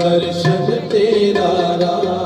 ਦਰਸ਼ਨ ਤੇਰਾ ਰਾ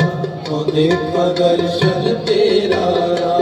ਹੋ ਦੇਖਾ ਦਰਸ਼ਨ ਤੇਰਾ ਰਾ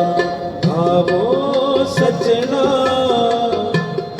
ਆਵੋ ਸਜਣਾ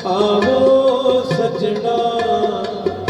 ਆਵੋ ਸਜਣਾ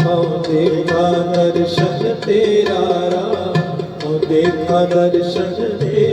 ਹੋ ਦੇਖਾ ਦਰਸ਼ਨ ਤੇਰਾ ਰਾ ਹੋ ਦਰਸ਼ਨ ਤੇਰਾ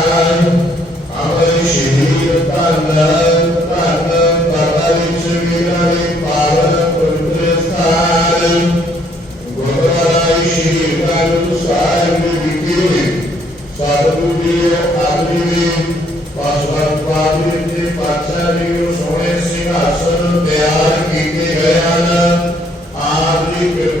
ਸੋਹਣੇ ਸਿੰਘਾਸਨ ਤਿਆਰ ਕੀਤੇ ਗਏ ਹਨ ਆਪ ਦੀ ਕਿਰਪਾ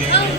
Yeah.